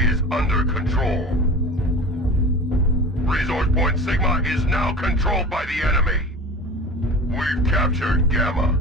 is under control. Resource point Sigma is now controlled by the enemy. We've captured Gamma.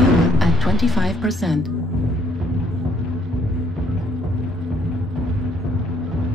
Fuel at 25%.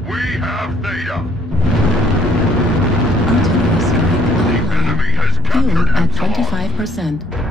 We have Theta. Artillery strike The enemy has Fuel at 25%.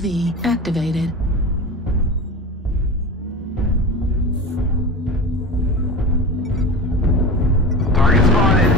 UAV activated. Target spotted.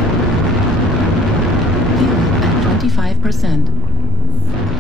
Fuel at 25%.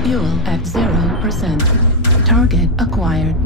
Fuel at 0%. Target acquired.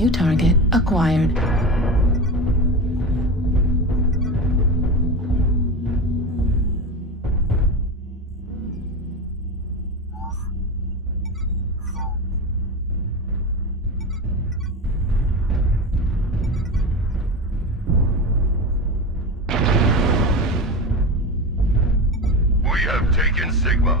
Have taken Sigma.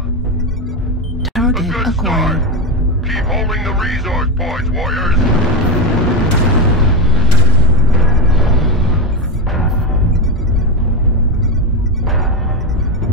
A Target good acquired. start. Keep holding the resource points, warriors.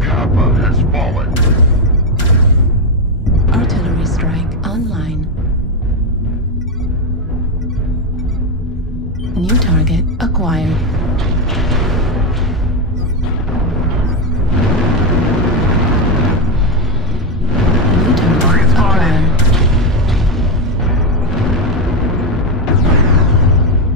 Kappa has fallen. Artillery strike online.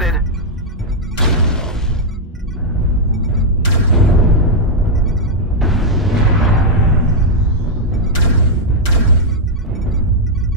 Spotted.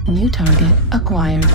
New target acquired.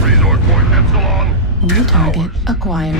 Resource point Epsilon New target acquired.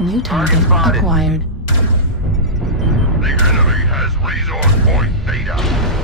New target acquired. The enemy has resource point Theta.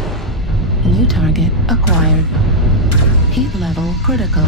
New target acquired. Heat level critical.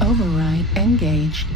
Override engaged.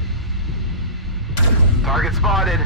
Target spotted.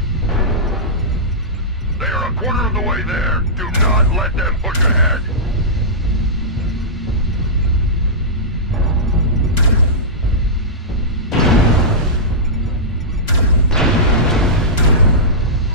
They are a quarter of the way there. Do not let them push ahead.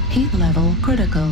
Heat level critical.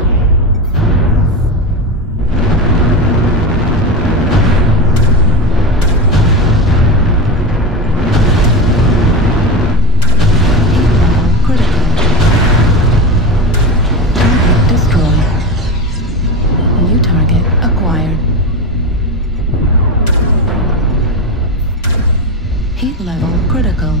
Level critical.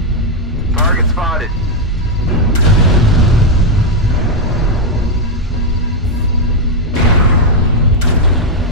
Target spotted.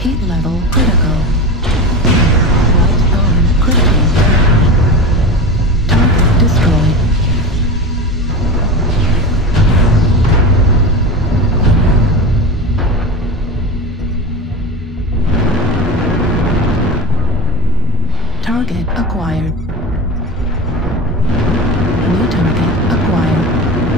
Heat level critical.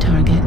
target.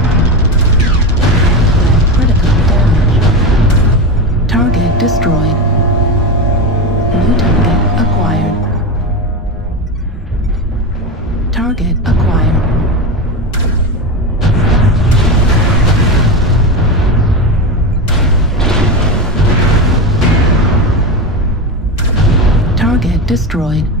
destroyed.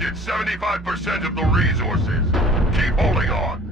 Protected 75% of the resources. Keep holding on.